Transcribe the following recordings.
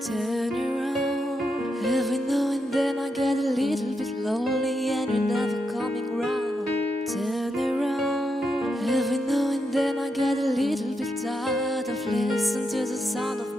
turn around. Every now and then I get a little bit lonely and you're never coming round. Turn around. Every now and then I get a little bit tired of listening to the sound of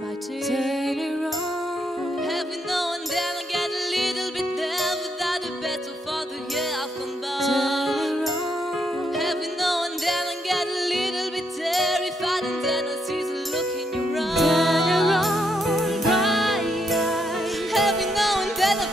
Together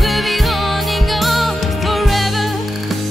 we be only gone forever.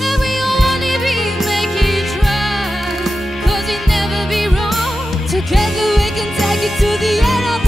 And we only be making try, cuz you never be wrong. Today we can take it to the end of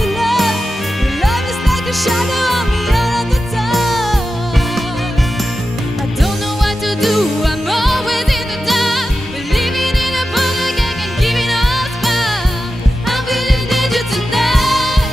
falling in a bubble, can't give it up now. I really need you then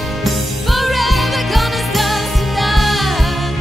Forever gonna dance tonight.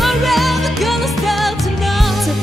Forever gonna start tonight. It's a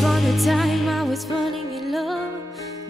time I was running in love.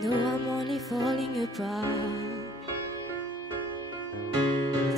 No, I'm only falling apart.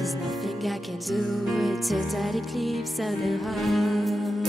There's nothing I can do. It's a total eclipse of the heart.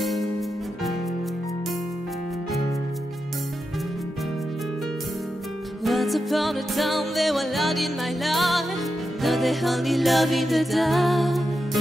Once upon a time they were loud in my life. Now they only love in the dark.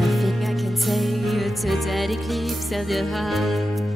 Nothing I can say. It's a total eclipse of the heart.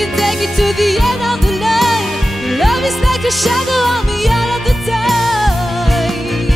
Can take it to the end of the night. Love is like a shadow on me all of the time.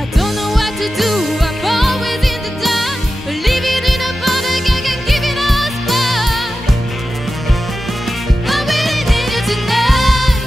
I don't know what to do. I'm always in the dark, believing in a I really need you tonight,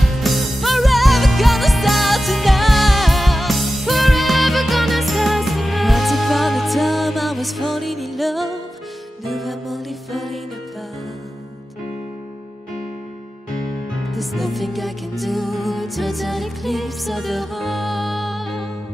Forever gonna start tonight. forever gonna start tonight. time I was falling in love. Now I'm only falling apart. There's nothing I can do to turn eclipse of the heart.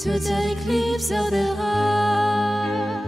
To turn eclipse of the heart.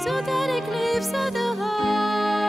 To turn eclipse of the heart.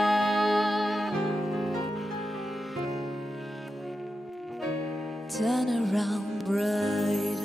Turn around, bright